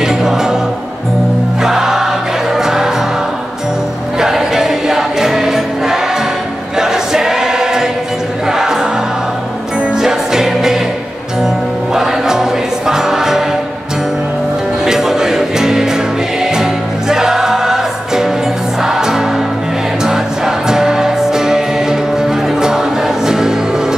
Because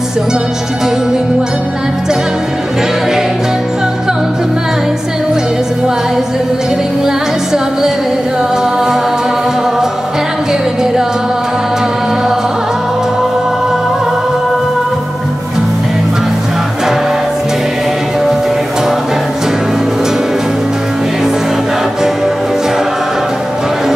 So much to do in one lifetime Not for compromise And living life, So I'm living it all. And I'm giving it all.